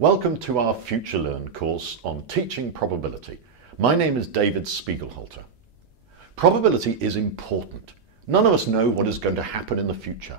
Welcome to our FutureLearn course on teaching probability. My name is David Spiegelhalter. Probability is important. None of us know what is going to happen in the future,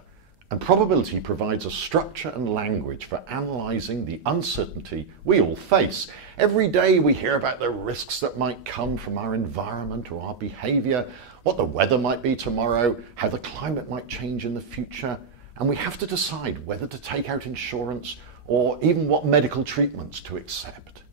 and probability provides a structure and language for analysing the uncertainty we all face. Every day we hear about the risks that might come from our environment or our behaviour, what the weather might be tomorrow, how the climate might change in the future, and we have to decide whether to take out insurance or even what medical treatments to accept.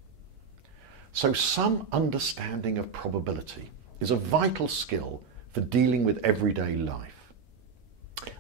So, some understanding of probability is a vital skill for dealing with everyday life,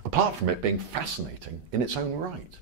apart from it being fascinating in its own right.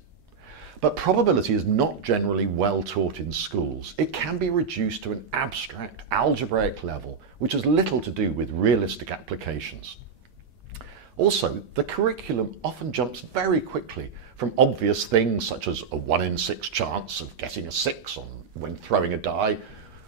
But probability is not generally well taught in schools. It can be reduced to an abstract, algebraic level, which has little to do with realistic applications. Also, the curriculum often jumps very quickly from obvious things such as a 1 in 6 chance of getting a 6 on, when throwing a die,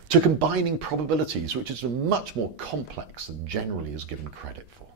to combining probabilities, which is much more complex than generally is given credit for.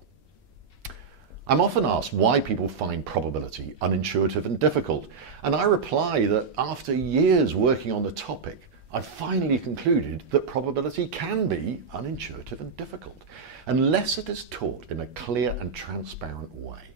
I'm often asked why people find probability unintuitive and difficult, and I reply that after years working on the topic, I've finally concluded that probability can be unintuitive and difficult, unless it is taught in a clear and transparent way.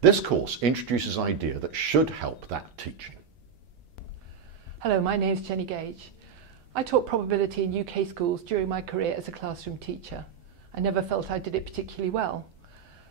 This course introduces an idea that should help that teaching. Hello, my name is Jenny Gage. I taught probability in UK schools during my career as a classroom teacher. I never felt I did it particularly well.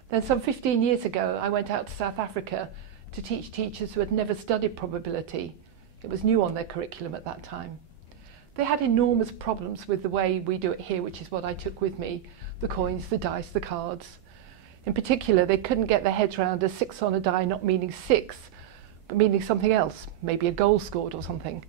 Then some 15 years ago, I went out to South Africa to teach teachers who had never studied probability it was new on their curriculum at that time. They had enormous problems with the way we do it here, which is what I took with me the coins, the dice, the cards. In particular, they couldn't get their heads around a six on a die not meaning six, but meaning something else, maybe a goal scored or something.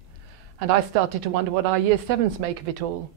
And I started to wonder what our year sevens make of it all.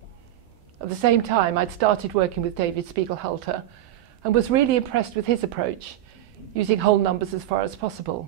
At the same time, I'd started working with David Spiegelhalter and was really impressed with his approach, using whole numbers as far as possible.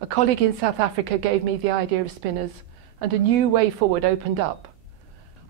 A colleague in South Africa gave me the idea of spinners, and a new way forward opened up.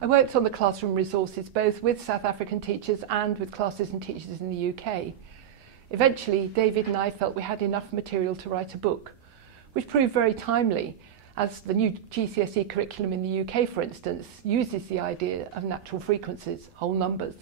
I worked on the classroom resources both with South African teachers and with classes and teachers in the UK. Eventually, David and I felt we had enough material to write a book, which proved very timely, as the new GCSE curriculum in the UK, for instance, uses the idea of natural frequencies, whole numbers.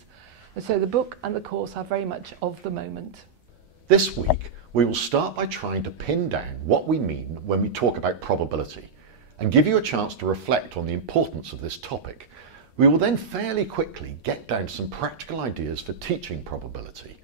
And so the book and the course are very much of the moment. This week, we will start by trying to pin down what we mean when we talk about probability and give you a chance to reflect on the importance of this topic. We will then fairly quickly get down to some practical ideas for teaching probability,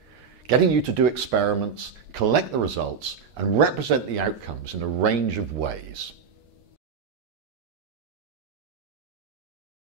getting you to do experiments, collect the results, and represent the outcomes in a range of ways.